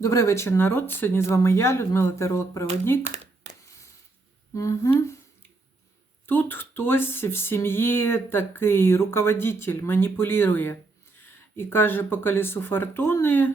Добрий вечір, народ. Сьогодні з вами я, Людмила Теролог-проводник. Угу. Тут хтось в сім'ї такий руководитель маніпулює і каже по колесу фортуни,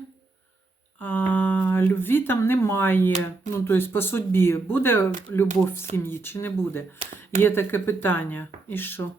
а любві там немає. Ну, тобто, по судьбі, буде любов в сім'ї чи не буде? Є таке питання. І що?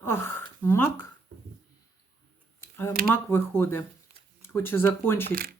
Ах, мак. Мак виходить. Хоче закончити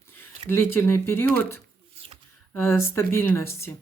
длительный период э, стабильности.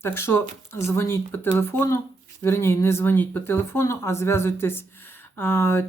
Так що дзвоніть по телефону, вернее, не дзвоніть по телефону, а зв'язуйтесь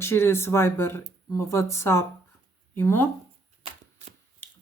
через Viber, WhatsApp і МО,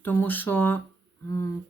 тому що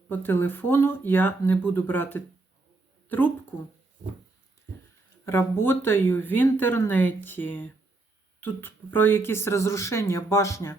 по телефону я не буду брати трубку. Работаю в інтернеті. Тут про якісь розрушення башня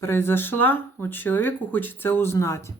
произошла. От чоловіку хочеться узнати.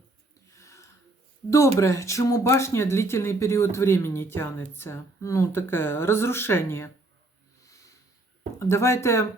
Добре, чому башня длительний період времени тягнеться? Ну, таке розрушення. Давайте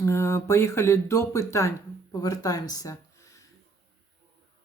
е, поїхали до питань, повертаємося.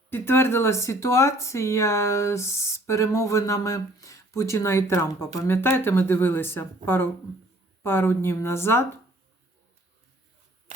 Підтвердилась ситуація з перемовинами Путіна і Трампа. Пам'ятаєте, ми дивилися пару пару днів назад.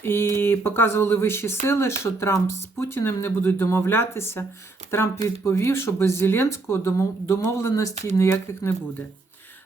І показували вищі сили, що Трамп з Путіним не будуть домовлятися. Трамп відповів, що без Зеленського домовленостей ніяких не буде.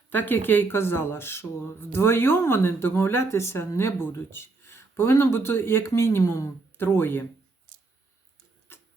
Так як я і казала, що вдвоєм вони домовлятися не будуть. Повинно бути як мінімум троє.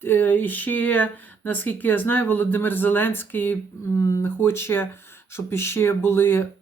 Е, І ще, наскільки я знаю, Володимир Зеленський хоче, щоб іще були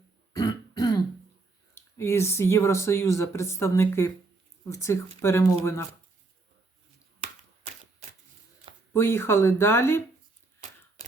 із Євросоюзу представники в цих перемовинах. Поїхали далі.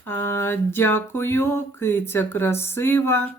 А, Дякую, киця красива.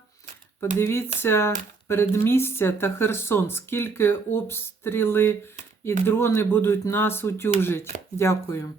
Подивіться передмістя та Херсон. Скільки обстріли і дрони будуть нас утюжити. Дякую.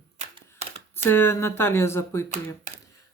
Це Наталія запитує.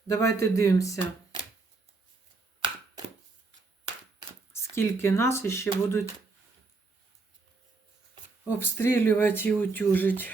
Давайте дивимося. Скільки нас іще будуть обстрілювати і утюжити.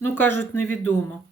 Ну, кажуть, невідомо.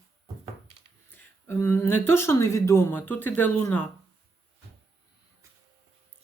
Не то, що невідомо, тут іде луна.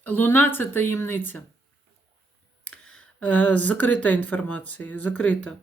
Луна це таємниця. Е, закрита інформація, закрита.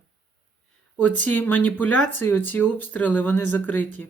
Оці маніпуляції, оці обстріли, вони закриті.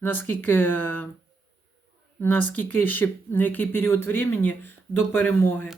Наскільки наскільки ще на який період времени до перемоги.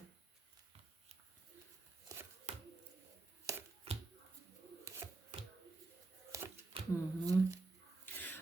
Угу.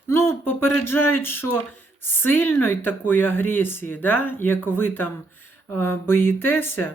Ну, попереджають, що сильної такої агресії, да, як ви там е, боїтеся,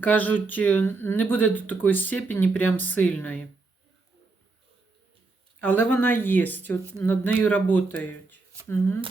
кажуть, е, не буде до такої степені прям сильної. Але вона є, от над нею працюють. Угу.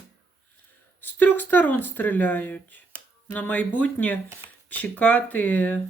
З трьох сторон стріляють. На майбутнє чекати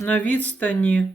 на відстані,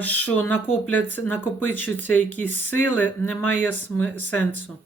що накопляться, накопичуються якісь сили, немає сенсу.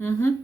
Угу.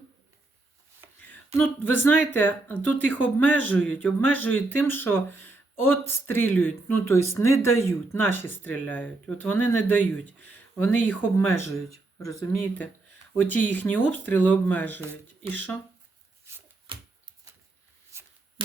Ну, ви знаєте, тут їх обмежують, обмежують тим, що от стрілюють, ну, тобто не дають, наші стріляють, от вони не дають. Вони їх обмежують, розумієте? Оті їхні обстріли обмежують. І що?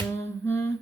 Угу.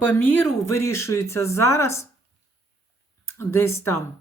По міру вирішується зараз, десь там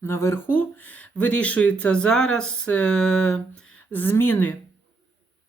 наверху, вирішується зараз е, зміни.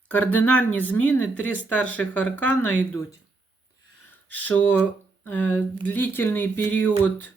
Кардинальні зміни, три старших аркана йдуть, що е, длительний період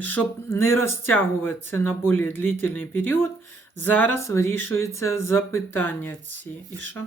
щоб не розтягувати на більш длительний період, зараз вирішується запитання ці. І що?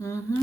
Угу.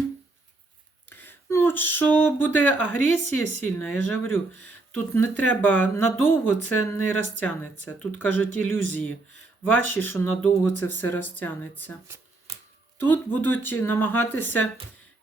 Ну, що буде агресія сильна, я ж говорю, тут не треба надовго це не розтягнеться. Тут кажуть ілюзії. Ваші, що надовго це все розтягнеться. Тут будуть намагатися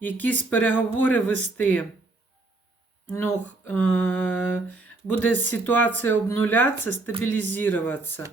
якісь переговори вести ну, э, буде ситуація обнулятися, стабілізуватися.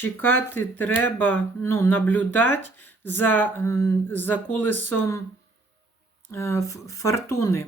чекати треба, ну, наблюдати за, за колесом е, фортуни.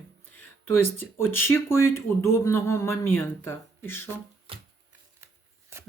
Тобто очікують удобного моменту. І що?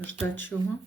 Ждать чого?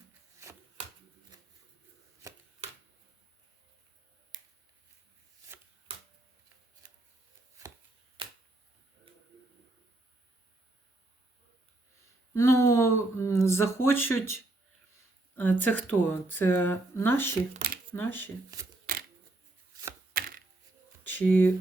Ну, захочуть. Е, Це хто? Це наші? Наші? Чи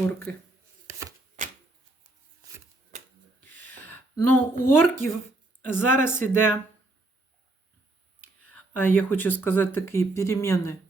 орки? Ну, у орків зараз іде, я хочу сказати, такі переміни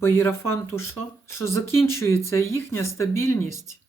по Єрофанту, що? Що закінчується їхня стабільність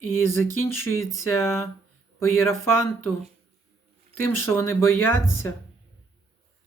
і закінчується по Єрофанту тим, що вони бояться.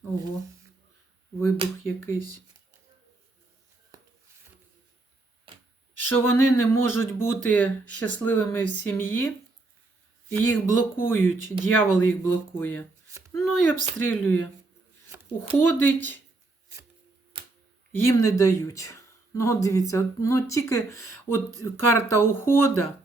Ого, вибух якийсь. Що вони не можуть бути щасливими в сім'ї, і їх блокують, дьявол їх блокує. Ну і обстрілює. Уходить, їм не дають. Ну, от дивіться, ну тільки от карта ухода,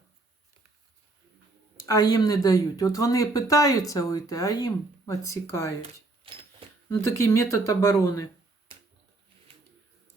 а їм не дають. От вони питаються уйти, а їм відсікають. Ну, такий метод оборони.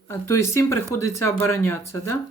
А то есть їм приходиться оборонятися, да?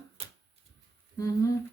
Угу.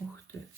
Ух ти.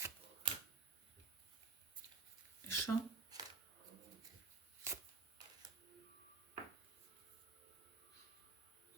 І що?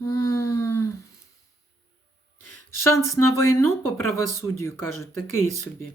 М. Шанс на війну по правосуддю, кажуть, такий собі.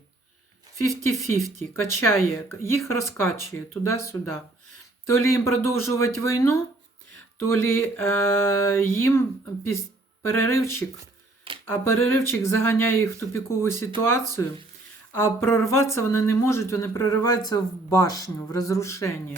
50-50, качає, їх розкачує туди-сюди. То лі їм продовжувати війну, то лі е, їм піс- переривчик, а переривчик заганяє їх в тупікову ситуацію, а прорватися вони не можуть, вони прориваються в башню, в розрушення.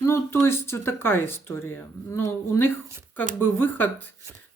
Ну, то есть, вот такая. Ну, у них как бы выход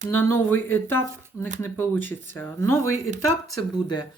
на новий етап у них не вийде. Новий етап це буде.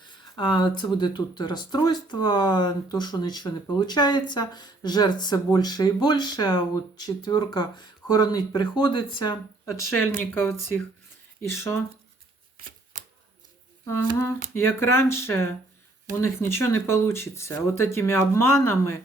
Це буде тут розстройство, то, що нічого не виходить, жертв все більше і більше, от четверка хоронить приходиться, отшельника оцих. І що? Ага, як раніше, у них нічого не вийде. От этими обманами,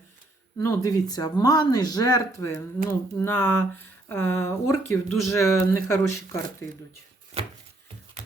ну, дивіться, обмани, жертви, ну, на орків дуже нехороші карти йдуть.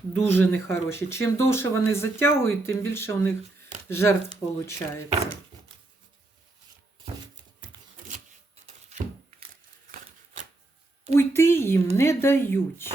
Дуже нехороші. Чим довше вони затягують, тим більше у них жертв виходить. Уйти їм не дають.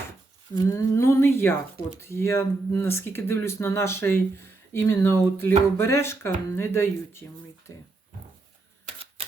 Ну, ніяк. От я наскільки дивлюсь на нашій іменно от лівобережка, не дають їм йти.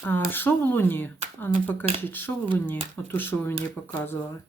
А що в Луні? А ну покажіть, що в Луні? Ото, що ви мені показували.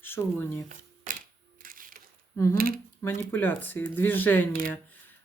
Що в Луні? Угу. Манипуляции, движение.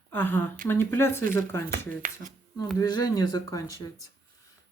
Ага, манипуляции заканчиваются. Ну, движение заканчивается.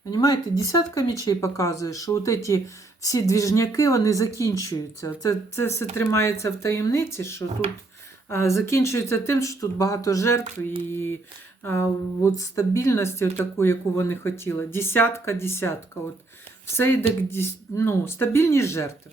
Понимаете, десятка мечей показує, що от ці всі двіжняки, вони закінчуються. Це, це все тримається в таємниці, що тут закінчується тим, що тут багато жертв і от стабільності, от таку, яку вони хотіли. Десятка, десятка. От. Все йде ну, стабільність жертви.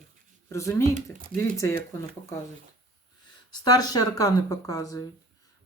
Розумієте? Дивіться, як воно показує. Старші аркани показують.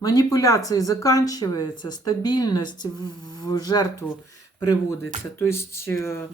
Маніпуляції заканчиваються, стабільність в в жертву приводиться. Тобто е,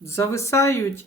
зависають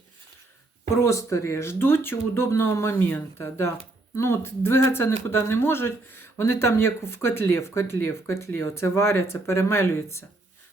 в просторі, ждуть удобного моменту. Да. Ну, от, двигатися нікуди не можуть. Вони там як в котлі, в котлі, в котлі. Оце варяться, перемелюються.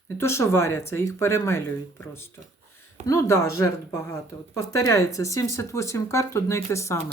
Не то, що варяться, їх перемелюють просто. Ну так, да, жертв багато. От, повторяється, 78 карт одне й те саме.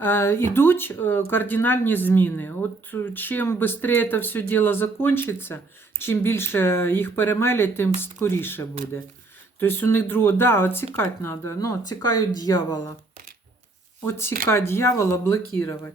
Е, Ідуть е, кардинальні зміни. От е, чим швидше це все діло закінчиться, чим більше їх перемелять, тим скоріше буде. Тобто у них друге, да, отсікати треба. Ну, отсікають дьявола. Отсікати дьявола, блокувати.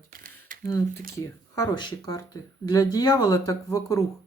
Ну, такі хороші карти. Для дьявола так вокруг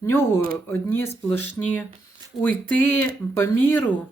нього одні сплошні. Уйти по міру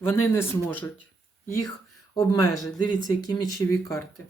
вони не зможуть. Їх обмежить. Дивіться, які мічові карти.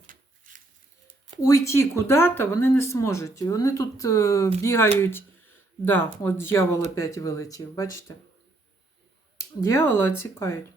Уйти куди-то вони не зможуть. Вони тут е, бігають. Да, от дьявол опять вилетів, бачите? Дьявола цікають.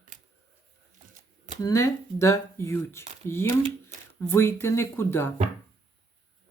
Не дають їм вийти нікуди.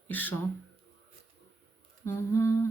І що? Угу.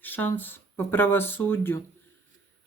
Шанс по правосуддю.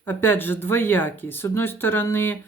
Опять же, двоякий. З одної сторони,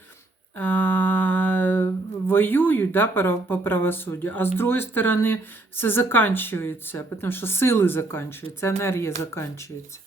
воюють да, по правосуддю, а з другої сторони, все заканчується, тому що сили заканчуються, енергія заканчується.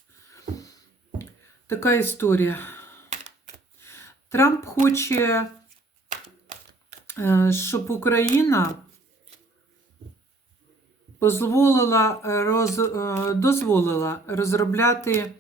Така історія. Трамп хоче, щоб Україна дозволила, роз, е, дозволила розробляти,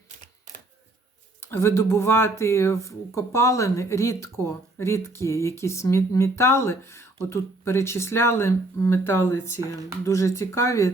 видобувати в копалини рідко, рідкі якісь метали. Отут перечисляли метали ці дуже цікаві,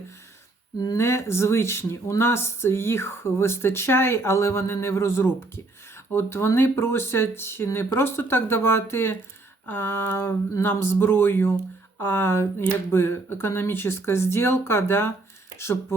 незвичні. У нас їх вистачає, але вони не в розробці. От вони просять не просто так давати нам зброю, а якби економічна зділка, да, щоб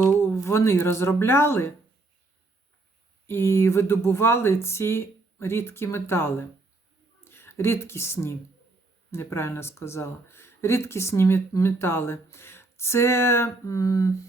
вони розробляли і видобували ці рідкі метали. Рідкісні, неправильно сказала. Рідкісні метали. Це. м,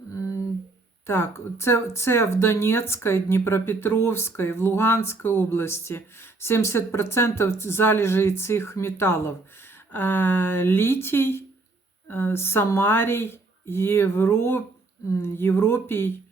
м, так, це, це в Донецькій, Дніпропетровській, в Луганській області 70% залежей цих металів. Е, Літій, е, Самарій, Євро, Європій,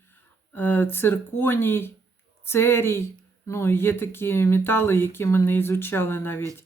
е, цирконій, церій. Ну, є такі метали, які ми не ізучали навіть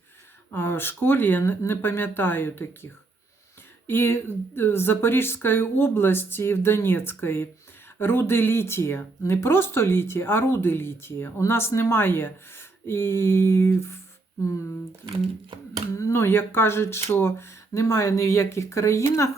в школі, я не- пам'ятаю таких. І в Запорізької області, і в Донецькій руди літія. Не просто літія, а руди літія. У нас немає. І, ну, як кажуть, що немає ні в яких країнах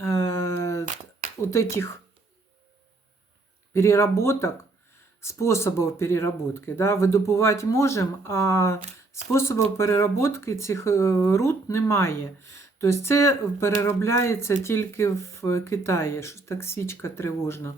е, от этих переработок, способів переработки. Да? Видобувати можемо, а способів переработки цих е, руд немає. Тобто це переробляється тільки в Китаї. Щось так свічка тривожна.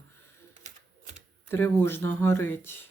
Тривожно горить.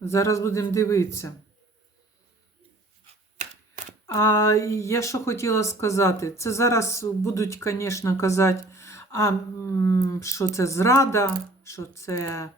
Зараз будемо дивитися. А я що хотіла сказати? Це зараз будуть, звісно, казати, а, що це зрада, що це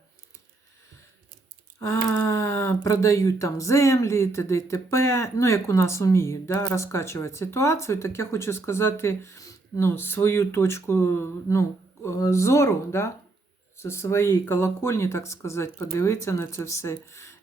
а, продають там землі, т.д. і т.п. Ну, як у нас вміють да, розкачувати ситуацію, так я хочу сказати ну, свою точку ну, е, зору, да, зі своєї колокольні, так сказати, подивитися на це все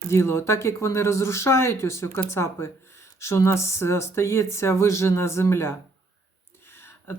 діло. Так як вони розрушають ось у Кацапи, що у нас стається вижжена земля,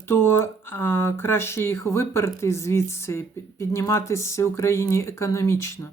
то а, краще їх виперти звідси, пі- підніматися Україні економічно.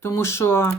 Тому що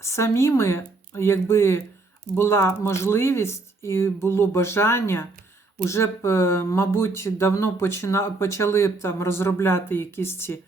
самими, якби була можливість і було бажання, вже б, е, мабуть, давно почина, почали б там розробляти якісь ці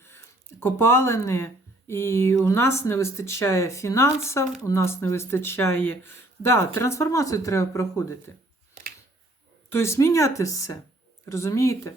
копалини. І у нас не вистачає фінансів, у нас не вистачає. Да, трансформацію треба проходити. Тобто зміняти все. Розумієте?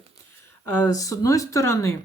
Е, З одної сторони,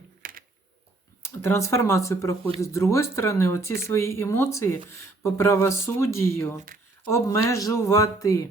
трансформацію проходить, з другої сторони, оці свої емоції по правосуддю обмежувати.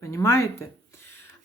Понімаєте?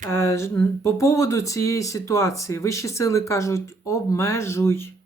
Е, По поводу цієї ситуації, вищі сили кажуть, обмежуй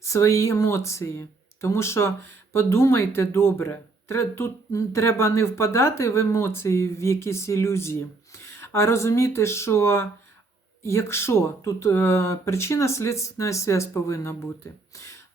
свої емоції. Тому що подумайте добре, тут треба не впадати в емоції, в якісь ілюзії, а розуміти, що якщо тут е, причина слідственна зв'язь повинна бути.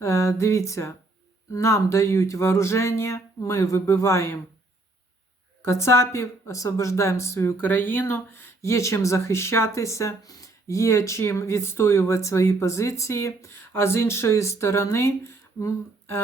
Е, дивіться, нам дають вооруження, ми вибиваємо кацапів, освобождаємо свою країну, є чим захищатися, є чим відстоювати свої позиції. А з іншої сторони, е,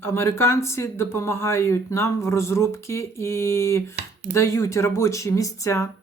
американці допомагають нам в розробці і дають робочі місця.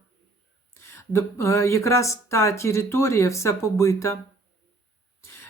Е, Якраз та територія вся побита.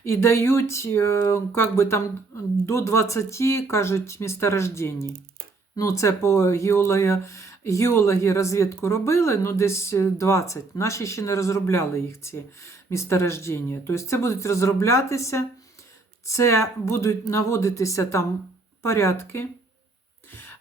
І дають е, как би там до 20, кажуть, місторождень. Ну, це по геологи, геологи розвідку робили, ну десь 20. Наші ще не розробляли їх ці місторождення. Тобто це будуть розроблятися. Це будуть наводитися там порядки,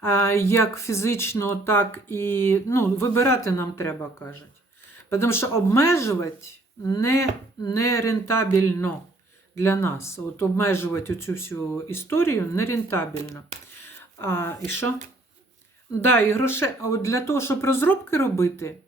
е, як фізично, так і ну, вибирати нам треба, кажуть. Тому що обмежувати не, не рентабельно для нас. От обмежувати цю всю історію не рентабельно. А, і що? Да, і грошей. А от для того, щоб розробки робити,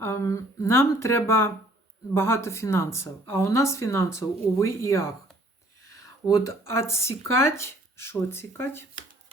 ем, нам треба багато фінансів. А у нас фінансів, уви і ах. От відсікати, що відсікати?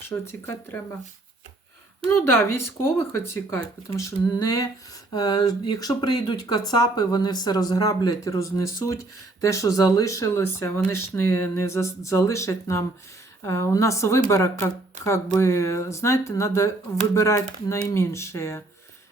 Що відсікати треба? Ну так, да, військових відсікати, тому що не, е, якщо приїдуть кацапи, вони все розграблять, рознесуть. Те, що залишилося, вони ж не, не за- залишать нам. Е, у нас вибора, как, как бы, знаєте, треба вибирати найменше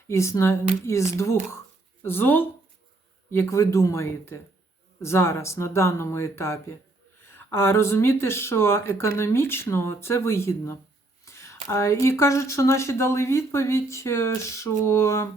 із, на- із двох зол, як ви думаєте, зараз, на даному етапі. А розуміти, що економічно це вигідно. І кажуть, що наші дали відповідь, е, що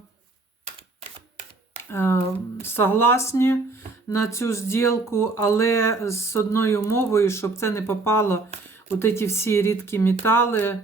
е, согласні на цю зділку, але з одною умовою, щоб це не попало, от ці всі рідкі метали,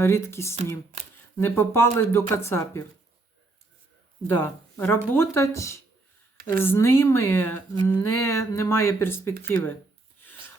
рідкісні, не попали до кацапів. Да. Работать з ними не, немає перспективи.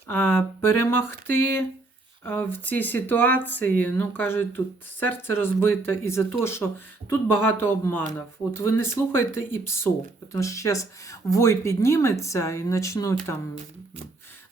А перемогти в цій ситуації, ну кажуть, тут серце розбите із-за того, що тут багато обманів. От ви не слухайте і ПСО, тому що зараз вой підніметься і почнуть там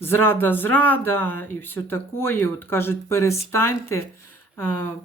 зрада, зрада і все таке. От кажуть, перестаньте.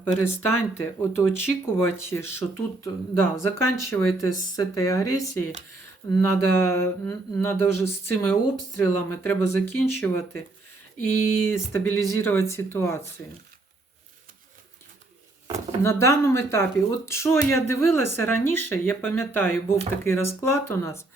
Перестаньте от очікувати, що тут да, заканчивайте з цієї агресії. Надо, надо вже з цими обстрілами треба закінчувати і стабілізувати ситуацію. На даному етапі, от що я дивилася раніше, я пам'ятаю, був такий розклад у нас,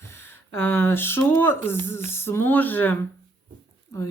що зможе,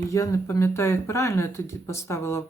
я не пам'ятаю, як правильно я тоді поставила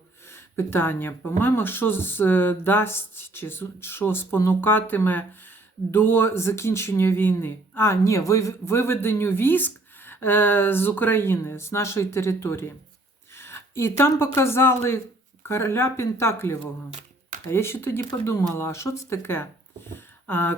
питання. По-моєму, що з- дасть чи що спонукатиме до закінчення війни. А, ні, вив- виведенню військ е, з України, з нашої території. І там показали короля Пентаклівого. А я ще тоді подумала, а що це таке?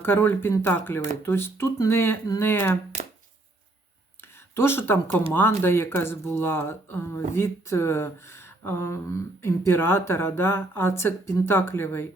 Король Пентаклівий. Тобто тут не, не то, що там команда якась була е, від е, е, імператора, да? а це Пентаклівий.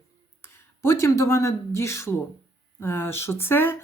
Потім до мене дійшло, що це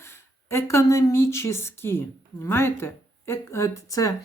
економічні, розумієте? Це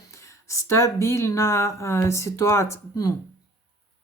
стабільна ситуація. Ну,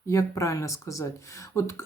як правильно сказати? От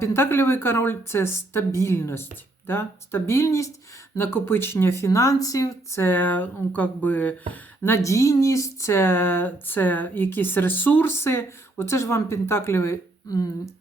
Пентаклівий король це стабільність. Да? Стабільність, накопичення фінансів, це ну, как би, надійність, це, це якісь ресурси. Оце ж вам Пентаклівий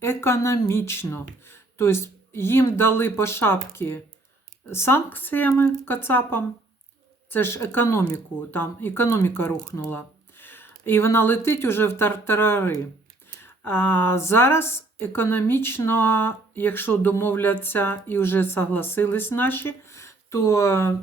економічно. Тобто їм дали по шапки санкціями кацапам. Це ж економіку, там економіка рухнула. І вона летить уже в тартарари. А зараз економічно, якщо домовляться і вже согласились наші, то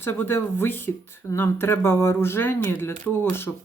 це буде вихід. Нам треба вооруження для того, щоб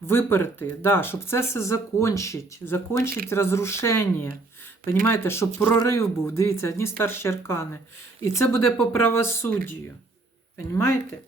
виперти, да, щоб це все закончить, закончить розрушення. Понимаєте, щоб прорив був. Дивіться, одні старші аркани. І це буде по правосуддю. Понимаєте?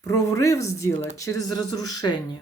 Прорив зробити через розрушення.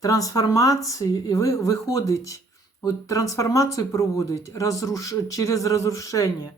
Трансформацію, і ви, виходить, от трансформацію проводить розруш, через розрушення.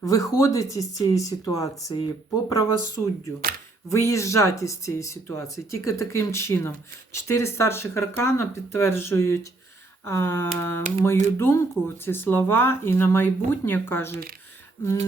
Виходить із цієї ситуації по правосуддю. Виїжджати з цієї ситуації. Тільки таким чином. Чотири старших аркана підтверджують а, мою думку, ці слова, і на майбутнє кажуть,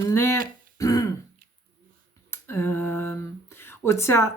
не е, оця,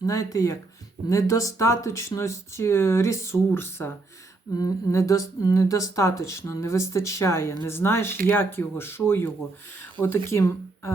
знаєте як, недостаточність е, недос- недостаточно, не вистачає, не знаєш, як його, що його. Отаким е,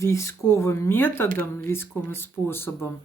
військовим методом, військовим способом.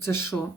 Це що?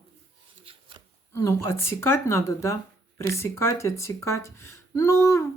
Ну, отсекать надо, да? Пресекать, отсекать. Ну,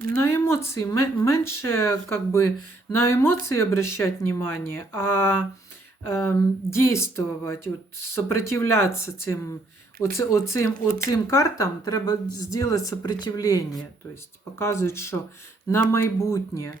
на эмоции. ме- Меньше, как бы, на эмоции обращать внимание, а эм, действовать, вот, сопротивляться цим Оце, оцим, оцим картам треба зробити сопротивлення. Тобто показують, що на майбутнє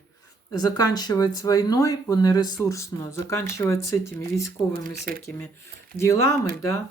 заканчивать війною, бо не ресурсно, заканчивать з цими військовими всякими ділами, да?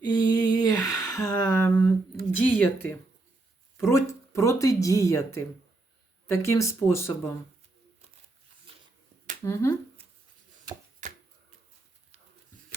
і ем, діяти, проти, протидіяти таким способом. Угу.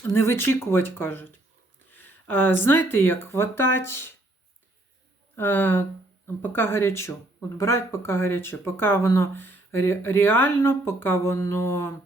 Не вичікувати, кажуть. Знаєте, як хватать, а, поки гарячо. От брать, поки гарячо. Поки воно реально, поки воно.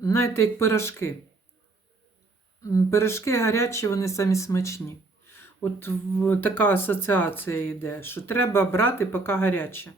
Знаєте, як пирожки. Пирожки гарячі, вони самі смачні. От така асоціація йде, що треба брати поки гаряче.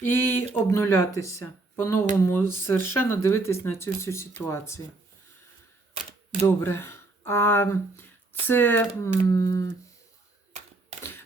І обнулятися. По-новому совершенно дивитись на цю всю ситуацію. Добре. А це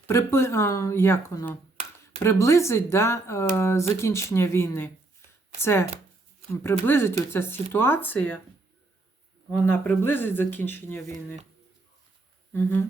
припи, а, як воно? Приблизить да, е, закінчення війни. Це приблизить оця ситуація. Вона приблизить закінчення війни. Угу.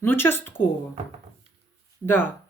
Ну, частково. Да.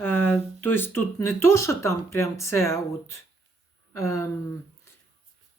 Е, тобто тут не то, що там прям це от ем,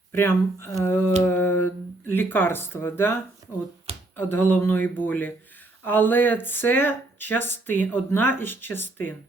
прям е, лікарство, да? от, від головної болі. Але це частин, одна із частин.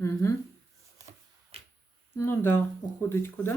Угу. Ну да, уходить куди?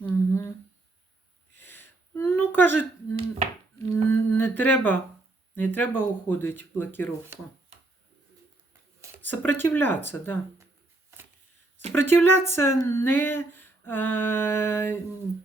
Угу. Ну, каже, не треба, не треба уходити в блокировку. Сопротивляться, да. Сопротивляться не.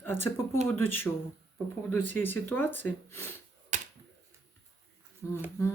А це по поводу чого? По поводу цієї ситуації. Угу.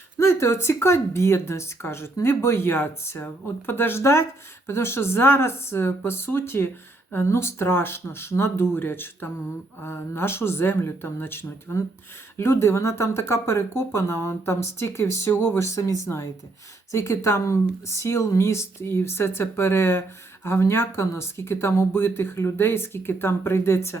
Знаєте, оцікать бідність, кажуть, не бояться. От подождать, тому що зараз, е, по суті, ну страшно, що надурять, там е, нашу землю там начнуть. Вон, люди, вона там така перекопана, там стільки всього, ви ж самі знаєте. Скільки там сіл, міст і все це перегавнякано, скільки там убитих людей, скільки там прийдеться,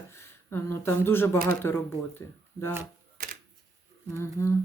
е, ну там дуже багато роботи. Да. Угу.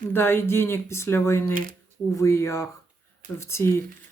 Да, і денег після війни у виях в цій е,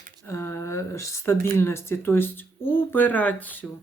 стабільності. Тобто убирати цю,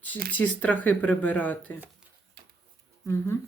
ці, ці страхи прибирати. Угу.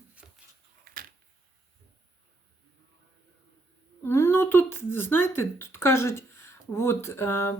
Ну, тут, знаєте, тут кажуть, от, е,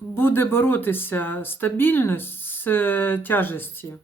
буде боротися стабільність з е, тяжесті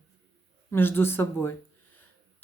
між собою.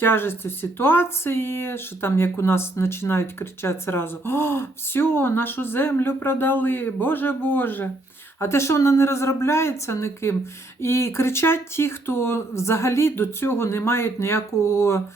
Тяжестю ситуації, що там, як у нас починають кричати зразу: О, все, нашу землю продали, Боже Боже. А те, що вона не розробляється ніким. І кричать ті, хто взагалі до цього не мають ніякого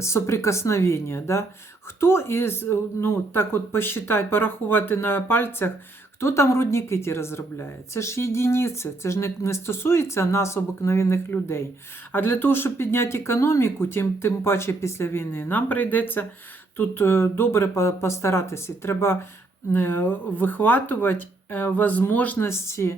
соприкосновення. Да? Хто із, ну, так от посчитай, порахувати на пальцях, хто там рудники ті розробляє? Це ж єдиниці, це ж не, не стосується нас, обикновених людей. А для того, щоб підняти економіку, тим, тим паче після війни, нам прийдеться тут е, добре постаратися. Треба е, вихватувати е, возможності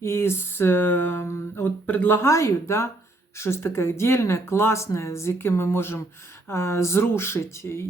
із, от предлагають, да, щось таке дільне, класне, з яким ми можемо зрушити,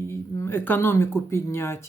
економіку підняти,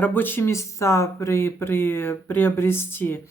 робочі місця при, при, приобрести,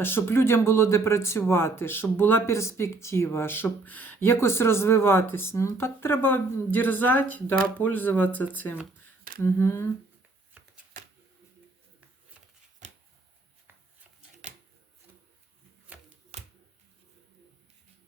е, щоб людям було де працювати, щоб була перспектива, щоб якось розвиватись. Ну, так треба дерзати, да, пользуватися цим. Угу.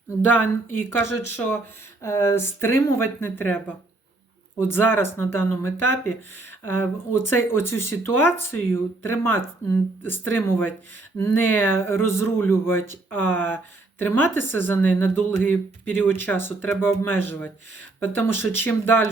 Да, і кажуть, що е, стримувати не треба. От зараз на даному етапі е, оцей, оцю ситуацію тримати, стримувати, не розрулювати, а триматися за неї на довгий період часу треба обмежувати. Тому що чим далі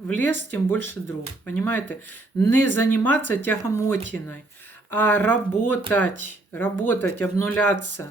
в ліс, тим більше дров. Понимаете? Не займатися тягомотіною, а работать, работать, обнулятися.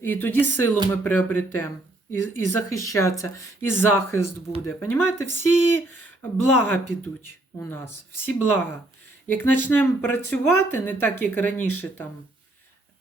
І тоді силу ми приобретемо, і, і захищатися, і захист буде. Понімаєте, всі блага підуть у нас, всі блага. Як почнемо працювати, не так, як раніше там,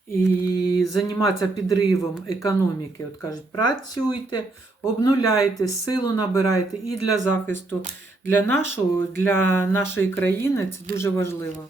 і займатися підривом економіки, от кажуть, працюйте, обнуляйте, силу набирайте і для захисту, для нашого, для нашої країни це дуже важливо.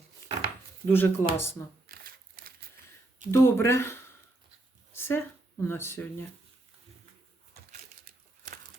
Дуже класно. Добре. Все у нас сьогодні.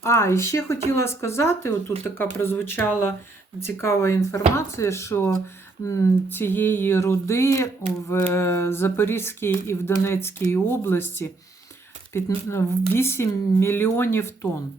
А, і ще хотіла сказати: отут така прозвучала цікава інформація, що цієї руди в е, Запорізькій і в Донецькій області 8 мільйонів тонн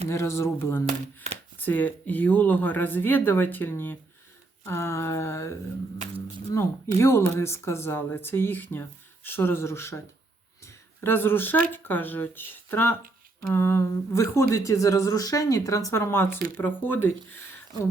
нерозрубленої. Це геолого-розвідувальні. Ну, геологи сказали, це їхня, що розрушать. Розрушать, кажуть, виходить із розрушень, трансформацію проходить.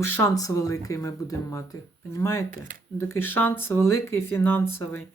Шанс великий ми будемо мати. Понимаєте? Такий шанс великий фінансовий.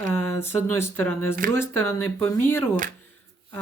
Е, З одної сторони, з другої сторони, по міру е,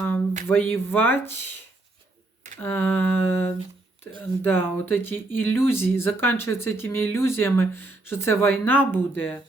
воювати. Е, Да, от эти ілюзії, заканчуються цими ілюзіями, що це війна буде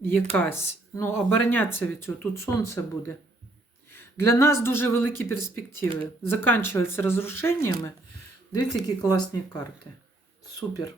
якась. Ну, оборонятися від цього. Тут сонце буде. Для нас дуже великі перспективи. Заканчуються розрушеннями. Дивіться, які класні карти. Супер.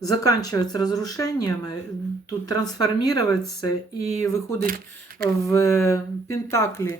Заканчуються розрушеннями, тут трансформуватися і виходить в Пентаклі.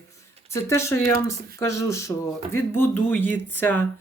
Це те, що я вам кажу, що відбудується,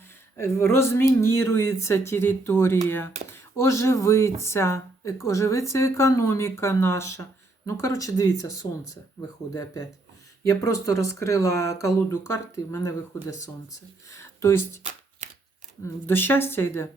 розмінірується територія, оживиться, оживиться економіка наша. Ну, коротше, дивіться, сонце виходить опять. Я просто розкрила колоду карт, і в мене виходить сонце. Тобто, до щастя йде.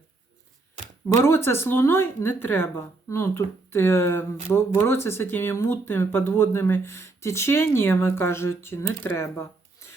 Боротися з луною не треба. Ну, тут е, боротися з цими мутними підводними теченнями, кажуть, не треба.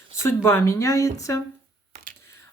Судьба міняється.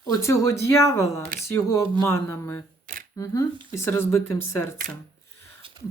Оцього дьявола з його обманами угу, і з розбитим серцем.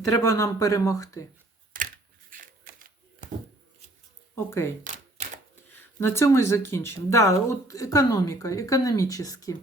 Треба нам перемогти. Окей. На цьому і закінчимо. Да, от економіка, економічні.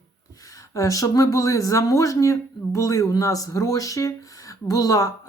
Е, Щоб ми були заможні, були у нас гроші, була,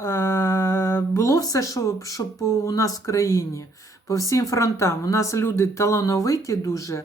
е, було все, що, щоб у нас в країні, по всім фронтам. У нас люди талановиті дуже.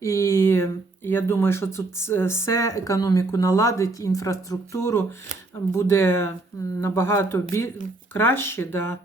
І я думаю, що тут все економіку наладить, інфраструктуру буде набагато бі... краще, да?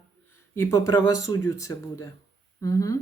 і по правосуддю це буде. Угу.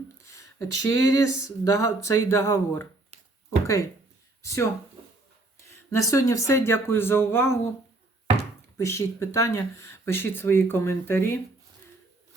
Через цей договор. Окей. Все. На сьогодні все. Дякую за увагу. Пишіть питання, пишіть свої коментарі.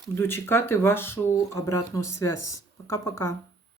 Буду чекати вашу обратну связь. Пока-пока.